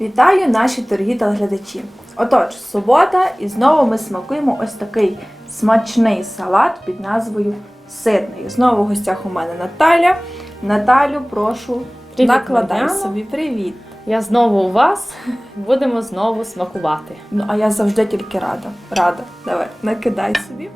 Вітаю наші дорогі телеглядачі! Отож, субота, і знову ми смакуємо ось такий смачний салат під назвою Ситний. Знову в гостях у мене Наталя. Наталю, прошу, Привіт, накладай Мар'яна. собі привіт. Я знову у вас. Будемо знову смакувати. Ну, а я завжди тільки рада. Рада. Давай, накидай собі.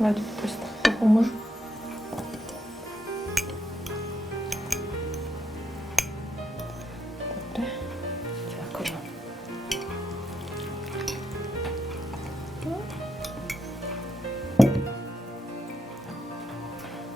Я тобі ось допоможу.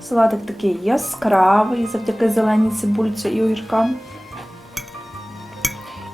Салатик такий яскравий завдяки зеленій цибульці і огіркам.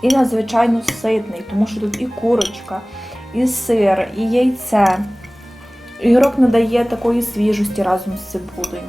І надзвичайно ситний, тому що тут і курочка, і сир, і яйце. Огірок надає такої свіжості разом з цибулею.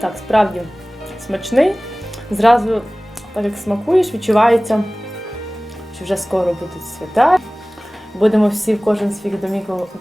Так, справді смачний. Зразу, так як смакуєш, відчувається, що вже скоро будуть свята. Будемо всі в кожен своїх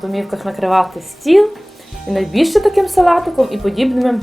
домівках, накривати стіл. І найбільше таким салатиком і подібними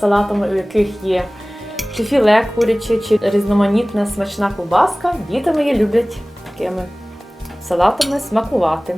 салатами, у яких є чи філе куряче, чи різноманітна смачна ковбаска. Діти мої люблять такими салатами смакувати.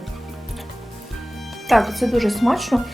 Так, це дуже смачно.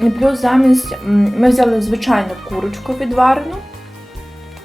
І плюс замість ми взяли звичайну курочку відварену.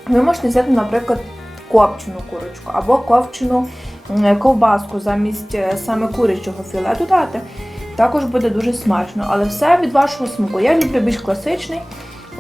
Ви можете взяти, наприклад, копчену курочку або копчену м, ковбаску замість е, саме курячого філе додати. Також буде дуже смачно, але все від вашого смаку. Я люблю більш класичний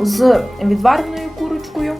з відвареною курочкою.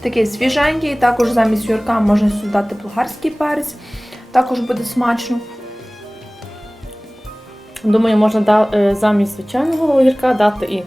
Такий свіженький, також замість юрка можна сюди дати болгарський перець, також буде смачно. Думаю, можна е, замість звичайного огірка дати і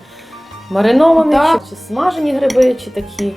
маринований, чи, чи смажені гриби, чи такі,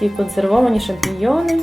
такі консервовані шампіньйони.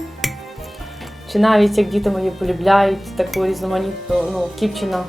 Чи навіть як діти мої полюбляють таку різноманітну ну, кіпчена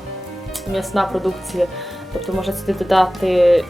м'ясна продукція. Тобто можна сюди додати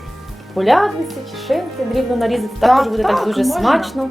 полядниці чи шинки, дрібно нарізати. Так, Також буде так, так, дуже можна. смачно.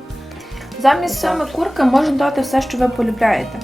Замість саме курки можна дати все, що ви полюбляєте.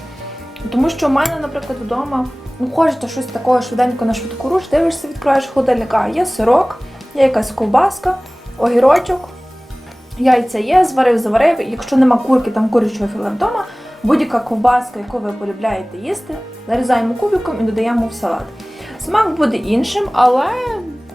Тому що в мене, наприклад, вдома ну, хочеться щось такого швиденько на швидку руч, дивишся, відкриваєш холодильника, є сирок, є якась ковбаска, огірочок, яйця є, зварив, заварив. Якщо нема курки, там курячого філе вдома, будь-яка ковбаска, яку ви полюбляєте їсти, нарізаємо кубиком і додаємо в салат. Смак буде іншим, але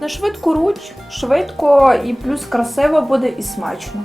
на швидку руч, швидко і плюс красиво буде і смачно.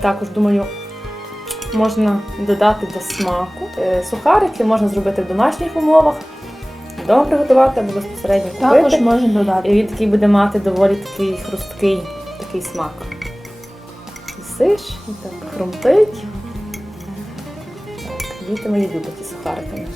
Також думаю, можна додати до смаку. Е, Сухарики можна зробити в домашніх умовах. Вдома приготувати або безпосередньо купити. Також можна додати. І він такий буде мати доволі такий хрусткий такий смак. Їсиш і так хрумтить. Так, діти мої люблять ці сухарики.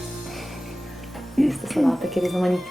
Їсти салатики різноманітні.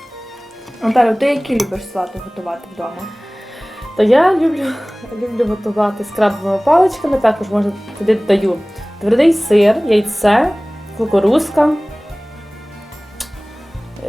Наталю, ти які любиш салати готувати вдома? То я люблю, люблю готувати з крабовими паличками, також можна туди додаю твердий сир, яйце, кукурузка.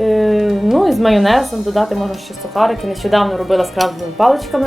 Е, ну і з майонезом додати можна ще сухарики. Нещодавно робила з крабовими паличками.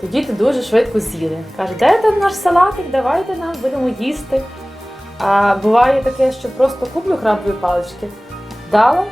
То діти дуже швидко з'їли. Каже, де там наш салатик, давайте нам будемо їсти. А буває таке, що просто куплю крабові палички, дала.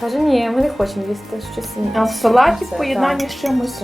Каже, ні, ми не хочемо їсти щось. А в салаті в поєднанні з чимось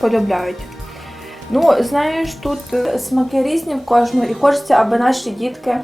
полюбляють. Ну, знаєш, тут е, смаки різні в кожного, і хочеться, аби наші дітки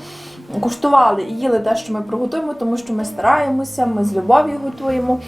куштували і їли те, що ми приготуємо, тому що ми стараємося, ми з любов'ю готуємо.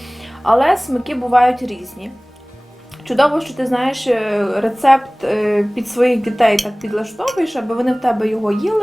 Але смаки бувають різні. Чудово, що ти знаєш е, рецепт е, під своїх дітей так підлаштовуєш, аби вони в тебе його їли,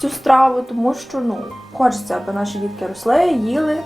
цю страву, тому що ну, хочеться, аби наші дітки росли, їли.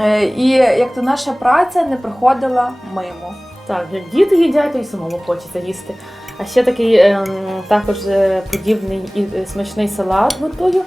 Е, І як то наша праця не проходила мимо. Так, як діти їдять, то й самому хочеться їсти. А ще такий ем, також е, подібний і е, смачний салат готую.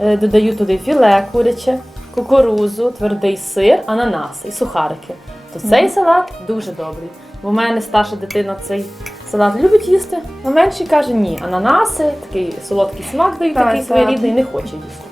Е, додаю туди філе куряче, кукурузу, твердий сир, ананаси і сухарики. То цей Мгм. салат дуже добрий. Бо в мене старша дитина цей салат любить їсти, а менший каже ні. Ананаси, такий солодкий смак дають, Так, такий так. своєрідний, не хоче їсти.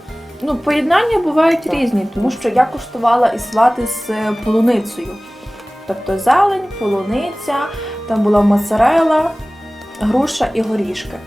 Ну, поєднання бувають Так. різні, тому що я куштувала і салати з полуницею. Тобто зелень, полуниця, там була моцарела, груша і горішки.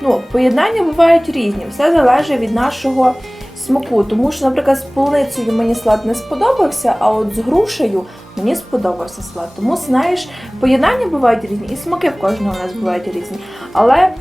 Ну, поєднання бувають різні, все залежить від нашого смаку. Тому що, наприклад, з полуницею мені салат не сподобався, а от з грушею мені сподобався салат. Тому, знаєш, поєднання бувають різні, і смаки в кожного у нас бувають різні. Але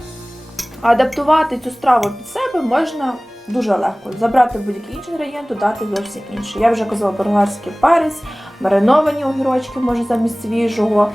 адаптувати цю страву під себе можна дуже легко. Забрати будь-який інший інгредієнт, додати зовсім інший. Я вже казала болгарський перець, мариновані огірочки може замість свіжого.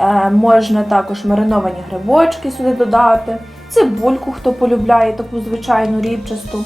Е, можна також мариновані грибочки сюди додати, цибульку, хто полюбляє, таку звичайну рібчасту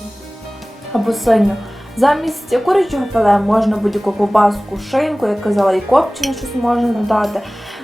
або синю. Замість курячого філе можна будь-яку ковбаску, шинку, як казала, і копчене щось можна додати.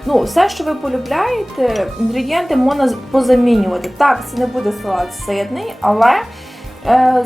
Ну, все, що ви полюбляєте, інгредієнти можна позамінювати. Так, це не буде салат ситний, але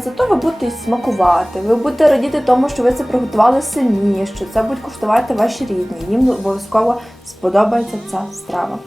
зато ви будете смакувати. Ви будете радіти тому, що ви це приготували самі, що це будуть куштувати ваші рідні. Їм обов'язково сподобається ця страва.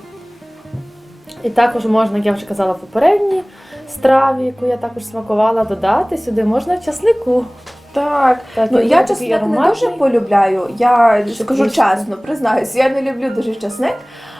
І також можна, як я вже казала в попередній страві, яку я також смакувала, додати сюди можна часнику. Так, Так, ну я чесник не дуже полюбляю. Я скажу чесно, признаюсь, я не люблю дуже чесник,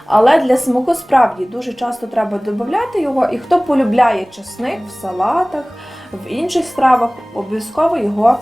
але для смаку справді дуже часто треба додати його. І хто полюбляє чесник в салатах, в інших стравах, обов'язково його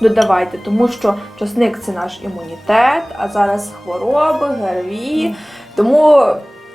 додавайте, тому що часник це наш імунітет, а зараз хвороби, ГРВІ. Тому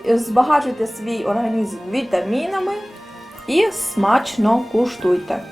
збагачуйте свій організм вітамінами і смачно куштуйте.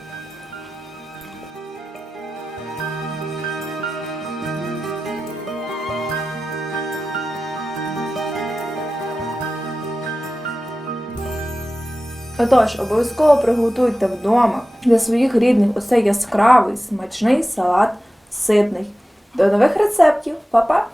Отож, обов'язково приготуйте вдома для своїх рідних оцей яскравий, смачний салат ситний. До нових рецептів, Па-па!